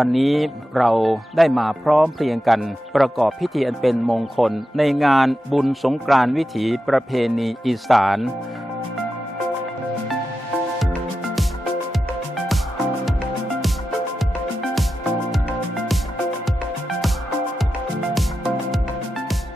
วันนี้เราได้มาพร้อมเพรียงกัน ประกอบพิธีอันเป็นมงคล ในงานบุญสงกรานต์วิถีประเพณีอีสาน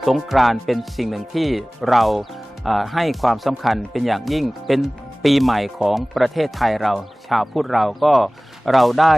สงกรานต์เป็นสิ่งหนึ่งที่เราอ่าให้ความสำคัญเป็นอย่างยิ่งเป็นปีใหม่ของประเทศไทยเรา ชาวพุทธเราก็เราได้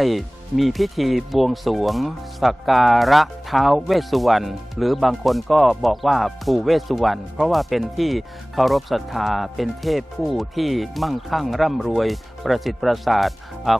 มีพิธีบวงสรวงสักการะเท้าวเวสสุวรรณหรือบางคนก็บอกว่าปู่เวสสุวรรณเพราะว่าเป็นที่เคารพศรัทธาเป็นเทพผู้ที่มั่งคั่งร่ำรวย ประสิทธิ์ประสาท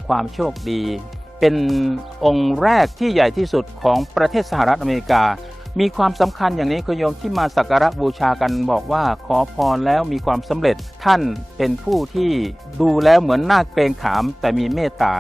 ความโชคดี เป็นองค์แรกที่ใหญ่ที่สุดของประเทศสหรัฐอเมริกามีความสำคัญอย่างนี้คุณโยมที่มาสักการะบูชากันบอกว่าขอพรแล้วมีความสำเร็จท่านเป็นผู้ที่ดูแล้วเหมือนหน่าเกรงขามแต่มีเมตตา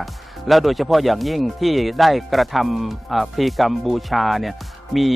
แล้วโดยเฉพาะอย่างยิ่งที่ได้กระทำพรีกรรมบูชาเนี่ยมี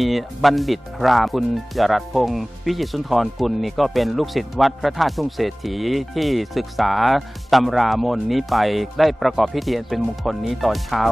บัณฑิตพรามคุณจรัสพงศ์วิจิตรสุนทรกุลนี่ก็เป็นลูกศิษย์วัดพระธาตุทุ่งเศรษฐีที่ศึกษาตำรามนนี้ไปได้ประกอบพิธีเป็นมงคลนี้ตอนเช้า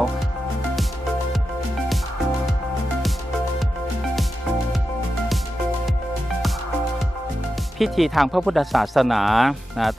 พิธีทางพระพุทธศาสนา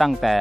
ตั้งแต่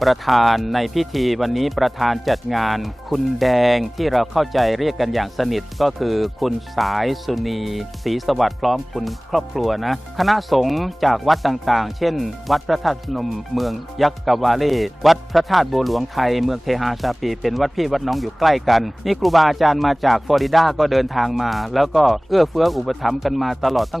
ประธานในพิธีวันนี้ประธานจัดงาน คุณแดงที่เราเข้าใจเรียกกันอย่างสนิทก็คือคุณสายสุนีศรีสวัสดิ์พร้อมคุณครอบครัวนะ คณะสงฆ์จากวัดต่างๆ เช่น วัดพระธาตุพนมเมืองยักษ์กวาเล่วัดพระธาตุบัวหลวงไทย เมืองเทหาชาปี เป็นวัดพี่วัดน้องอยู่ใกล้กัน นี่ครูบาอาจารย์มาจากฟลอริดาก็เดินทางมา แล้วก็เอื้อเฟื้ออุปถัมภ์กันมาตลอดตั้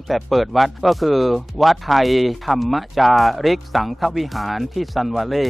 งแต่เปิดวัดก็คือ วัดไทยธรรมจาริกสังฆวิหารที่ซันวาเล่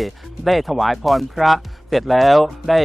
ได้ถวายพรพระเสร็จแล้วได้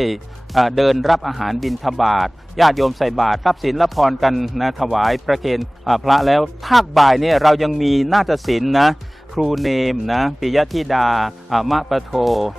เดินรับอาหารบิณฑบาตญาติโยมใส่บาตรรับศีลรับพรกันนะถวายประเคนพระแล้วภาคบ่ายเนี่ยเรายังมีนาฏศิลป์นะครูเนมนะปิยธิดาอามะปะโท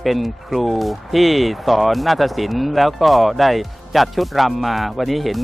เป็นครูที่สอนนาฏศิลป์แล้วก็ได้จัดชุดรำมา วันนี้เห็น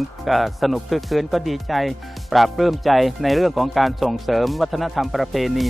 สนุกคลึกคลื้นก็ดีใจ ปราบปลื้มใจในเรื่องของการส่งเสริมวัฒนธรรมประเพณี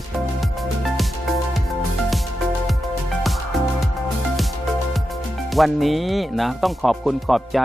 วันนี้นะต้องขอบคุณขอบใจ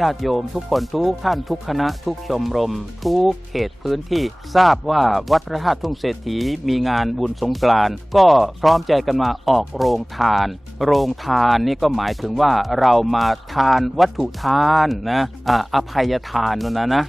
ญาติโยมทุกคนทุกท่านทุกคณะทุกชมรม ทุกเขตพื้นที่ทราบว่าวัดพระธาตุทุ่งเศรษฐีมีงานบุญสงกรานต์ก็พร้อมใจกันมาออกโรงทาน โรงทานนี่ก็หมายถึงว่าเรามาทานวัตถุทานนะอ่าอภัยทานนั่นนะนะ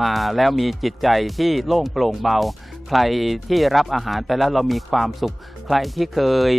มาแล้วมีจิตใจที่โล่งโปร่งเบา ใครที่รับอาหารไปแล้วเรามีความสุข ใครที่เคย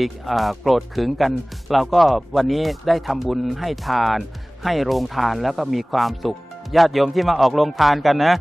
โกรธขึงกัน เราก็วันนี้ได้ทำบุญให้ทาน ให้โรงทานแล้วก็มีความสุขญาติโยมที่มาออกโรงทานกันนะ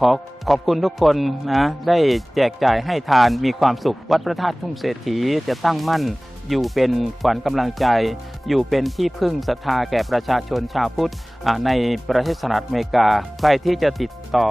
ขอขอบคุณทุกคนนะได้แจกจ่ายให้ทานมีความสุขวัดพระธาตุทุ่งเศรษฐีจะตั้งมั่น อยู่เป็นขวัญกำลังใจ อยู่เป็นที่พึ่งศรัทธาแก่ประชาชนชาวพุทธในประเทศสหรัฐอเมริกา ใครที่จะติดต่อ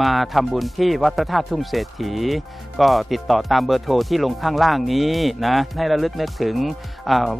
มาทำบุญที่วัดพระธาตุทุ่งเศรษฐี ก็ติดต่อตามเบอร์โทรที่ลงข้างล่างนี้นะให้ระลึกนึกถึง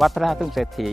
วัดพระธาตุทุ่งเศรษฐี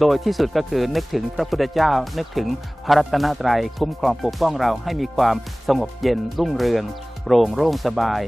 โดยที่สุดก็คือนึกถึงพระพุทธเจ้า นึกถึงพระรัตนตรัยคุ้มครองปกป้องเราให้มีความสงบเย็นรุ่งเรืองโปร่งโล่งสบาย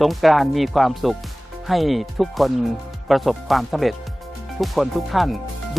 สงกรานมีความสุขให้ทุกคน ประสบความสำเร็จทุกคนทุกท่าน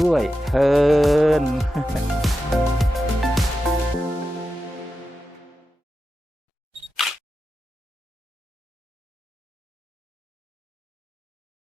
ด้วยเทิน